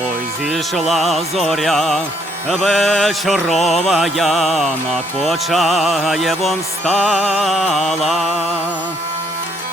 Ой, зійшла зоря вечорова, я над Почаєвом стала.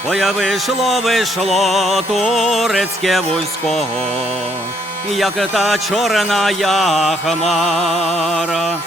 Ой, вийшло, вийшло турецьке військо, як та чорна хмара.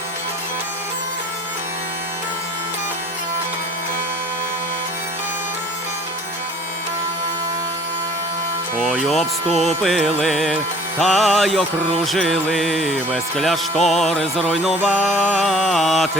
Ой, обступили та й окружили весь кляштор зруйнувати.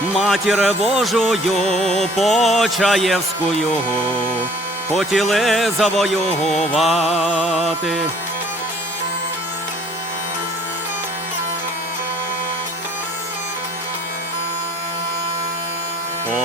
Матір Божою Почаєвською хотіли завоювати.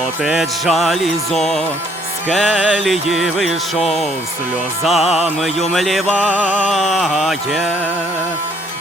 Отець жалізо келії вийшов, сльозами юмліває.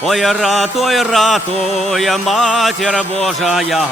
Ой, ратуй, ратуй, матір Божая,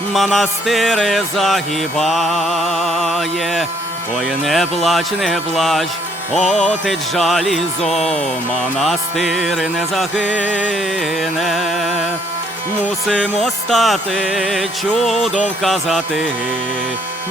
монастири загибає. Ой, не плач, не плач, отець жалізо, монастир не загине. Мусимо стати, чудо вказати,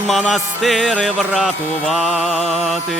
монастири врятувати.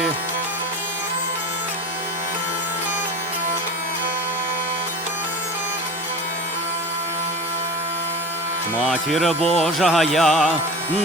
Матір Божа я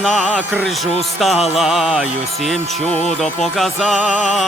на крижу стала, й усім чудо показала.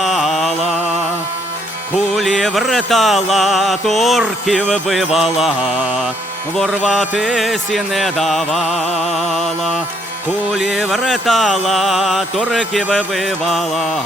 Кулі вритала, турків бивала, ворватись не давала. Кулі вритала, турків бивала,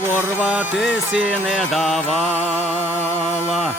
ворватись і не давала.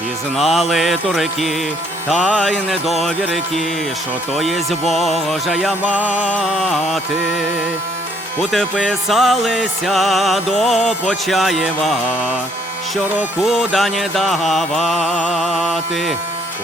І знали турки, та й недовірки, що то єсть Божа мати. Утеписалися до Почаєва, щороку дані давати.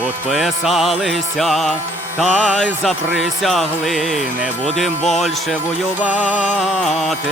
Утписалися та й заприсягли, не будем більше воювати.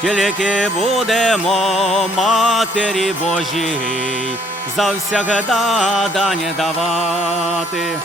Тільки будемо матері Божій, за завсягда дані давати.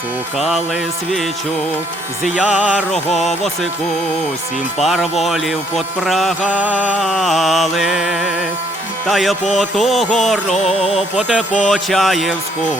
Сукали свічу з ярого восику, сім пар волів подпрагали, та й по ту гору, по те Почаєвську,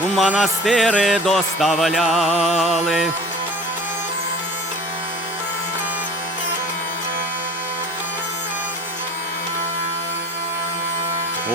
в монастири доставляли.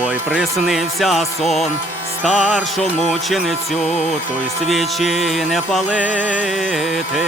Ой, приснився сон старшому чиницю той свічі не палити,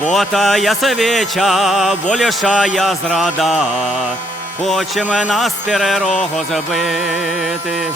бо та я свіча, болішая зрада, хоче мене стерерого забити.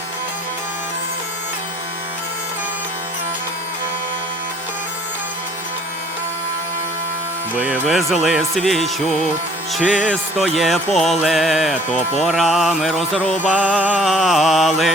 Вивезли свічу, чистоє поле, топорами розрубали,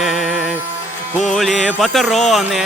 кулі патрони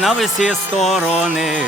на всі сторони,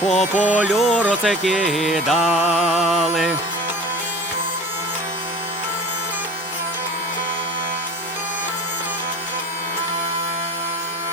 по полю розкидали.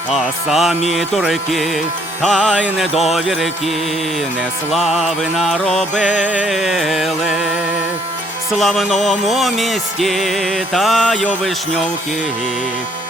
А самі турки та й недовірки не слави наробили. Славному місті та й вишньовки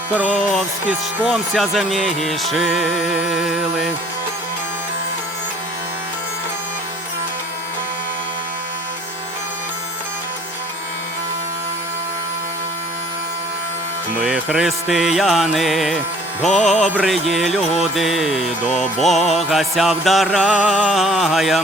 кров з піском ся замішили. Ми християни, добрі люди, до Бога ся вдараємо.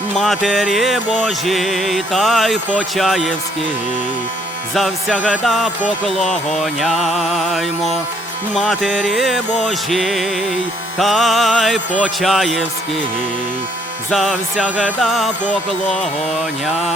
Матері Божій та й Почаєвській, завсягда поклоняймо. Матері Божій та й Почаєвській, завсягда поклоняймо.